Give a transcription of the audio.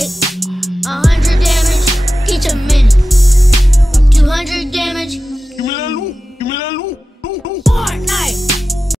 right.